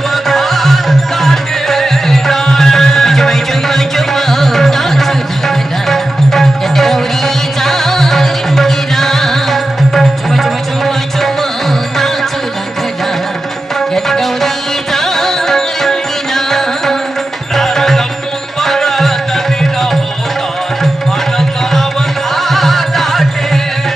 காட்டுவதால் காட்டு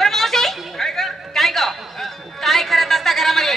मावशी काय काय करत असता घरामध्ये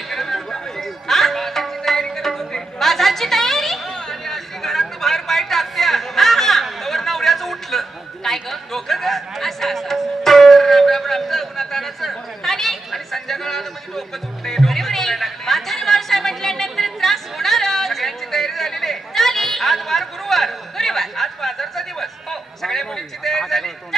बाजारची तयारी घरात बाहेर बाहेर टाकत्या नवऱ्याचं उठलं काय डोकं ग असं असं आणि संध्याकाळ आलं म्हणजे डोकं उठलंय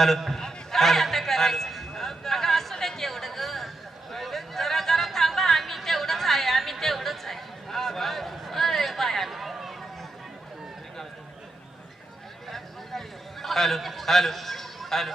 हॅलो. हॅलो. हॅलो.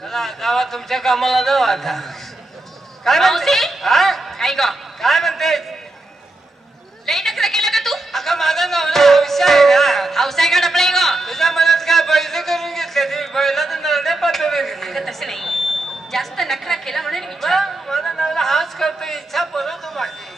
चला गावात तुमच्या कामाला जाऊ आता. काय? म्हणते? हा? काय ग. काय म्हणतेस लई नखरं केलं का तू? अगं माझा नवरा हौशी आहे ना. हावसाय का डबळे ग? तसं नाही जास्त नखरा केला म्हणून मला हाच करतो इच्छा परत माझी